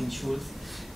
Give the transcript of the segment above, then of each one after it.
Martin Schulz,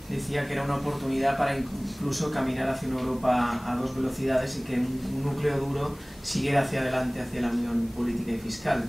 decía que era una oportunidad para incluso caminar hacia una Europa a dos velocidades y que un núcleo duro siguiera hacia adelante hacia la unión política y fiscal.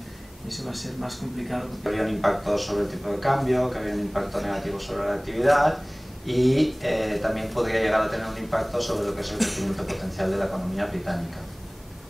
Eso va a ser más complicado. Habría un impacto sobre el tipo de cambio, que habría un impacto negativo sobre la actividad y eh, también podría llegar a tener un impacto sobre lo que es el crecimiento potencial de la economía británica.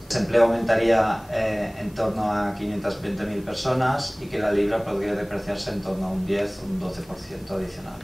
El desempleo aumentaría eh, en torno a 520.000 personas y que la libra podría depreciarse en torno a un 10 un 12% adicional.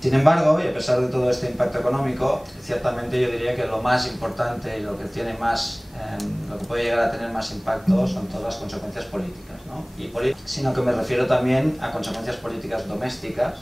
Sin embargo, y a pesar de todo este impacto económico, ciertamente yo diría que lo más importante y lo que, tiene más, em, lo que puede llegar a tener más impacto son todas las consecuencias políticas. ¿no? Y sino que me refiero también a consecuencias políticas domésticas,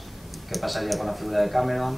qué pasaría con la figura de Cameron,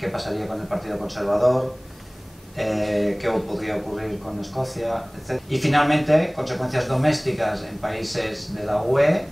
qué pasaría con el Partido Conservador, eh, qué podría ocurrir con Escocia, etc. Y finalmente, consecuencias domésticas en países de la UE,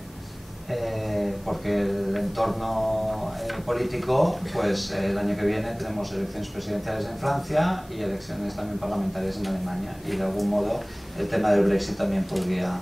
eh, porque el entorno eh, político, pues el año que viene tenemos elecciones presidenciales en Francia y elecciones también parlamentarias en Alemania y de algún modo el tema del Brexit también podría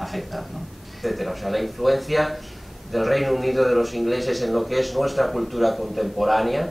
afectar. ¿no? O sea, la influencia del Reino Unido de los ingleses en lo que es nuestra cultura contemporánea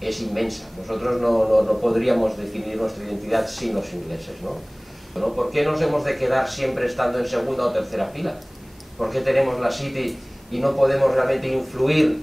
es inmensa. Nosotros no, no, no podríamos definir nuestra identidad sin los ingleses. ¿no? ¿no? ¿Por qué nos hemos de quedar siempre estando en segunda o tercera fila? ¿Por qué tenemos la City y no podemos realmente influir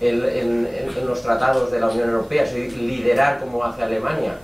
en, en, en los tratados de la Unión Europea, liderar como hace Alemania?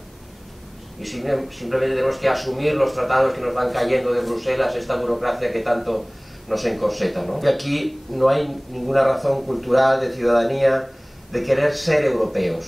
Y simplemente tenemos que asumir los tratados que nos van cayendo de Bruselas, esta burocracia que tanto nos encorseta. ¿no? Aquí no hay ninguna razón cultural, de ciudadanía, de querer ser europeos.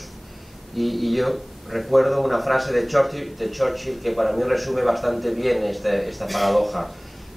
Y, yo recuerdo una frase de Churchill, que para mí resume bastante bien este, esta paradoja.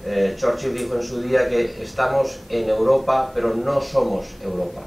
Eh, Churchill dijo en su día que estamos en Europa, pero no somos Europa.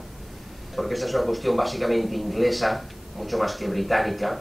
Porque esta es una cuestión básicamente inglesa, mucho más que británica,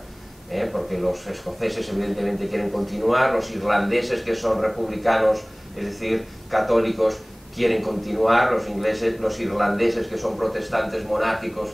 ¿eh? porque los escoceses evidentemente quieren continuar, los irlandeses que son republicanos, es decir, católicos, quieren continuar, los ingleses, los irlandeses que son protestantes monárquicos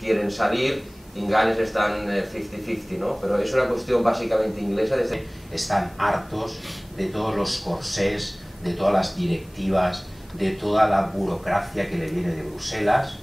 quieren salir, en Gales están 50-50, eh, ¿no? Pero es una cuestión básicamente inglesa. Desde... Están hartos de todos los corsés, de todas las directivas, de toda la burocracia que le viene de Bruselas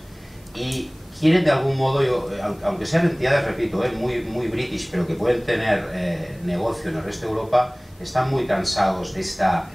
y quieren de algún modo, yo, eh, aunque sean entidades, repito, eh, muy, muy british, pero que pueden tener eh, negocio en el resto de Europa, están muy cansados de, esta,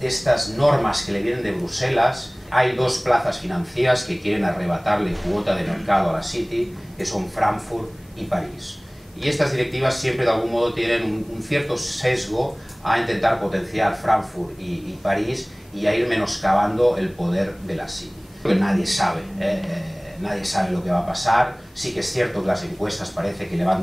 de estas normas que le vienen de Bruselas. Hay dos plazas financieras que quieren arrebatarle cuota de mercado a la City, que son Frankfurt y París. Y estas directivas siempre de algún modo tienen un, cierto sesgo a intentar potenciar Frankfurt y, y, París y a ir menoscabando el poder de la City. Que nadie sabe. Eh, nadie sabe lo que va a pasar. Sí que es cierto que las encuestas parece que le van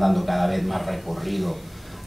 dando cada vez más recorrido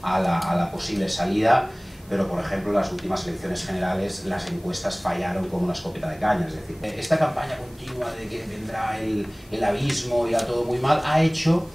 a la, a la posible salida, pero por ejemplo en las últimas elecciones generales las encuestas fallaron como una escopeta de caña. Es decir, esta campaña continua de que vendrá el, el abismo y a todo muy mal ha hecho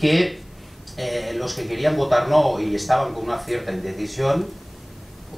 que eh, los que querían votar no y estaban con una cierta indecisión,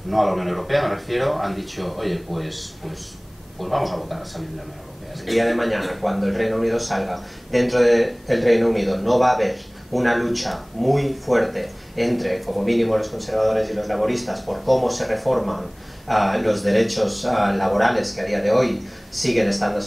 no a la Unión Europea me refiero, han dicho, oye, pues, pues, pues vamos a votar a salir de la Unión Europea el día de mañana, cuando el Reino Unido salga, dentro del Reino Unido no va a haber una lucha muy fuerte entre, como mínimo, los conservadores y los laboristas por cómo se reforman uh, los derechos uh, laborales que a día de hoy siguen estando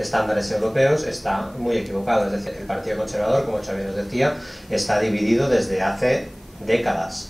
estándares europeos, está muy equivocado. Es decir, el Partido Conservador, como Xavier nos decía, está dividido desde hace décadas.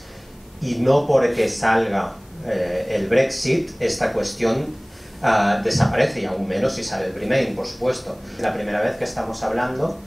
Y no porque salga eh, el Brexit, esta cuestión uh, desaparece y aún menos si sale el Remain, por supuesto. La primera vez que estamos hablando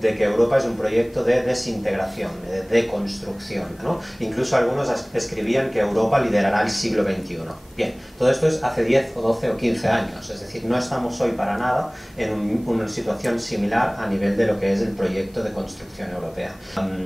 de que Europa es un proyecto de desintegración, de deconstrucción. ¿no? Incluso algunos escribían que Europa liderará el siglo XXI. Bien, todo esto es hace 10 o 12 o 15 años, es decir, no estamos hoy para nada en un, una situación similar a nivel de lo que es el proyecto de construcción europea. Um,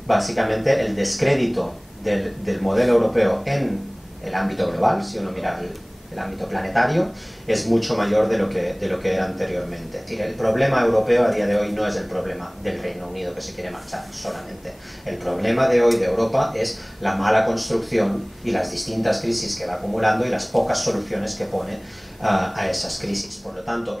básicamente el descrédito del, del modelo europeo en el ámbito global, si uno mira el, el ámbito planetario, es mucho mayor de lo, que, de lo que era anteriormente. el problema europeo a día de hoy no es el problema del Reino Unido que se quiere marchar solamente. El problema de hoy de Europa es la mala construcción y las distintas crisis que va acumulando y las pocas soluciones que pone uh, a esas crisis. Por lo tanto,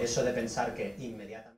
eso de pensar que inmediatamente...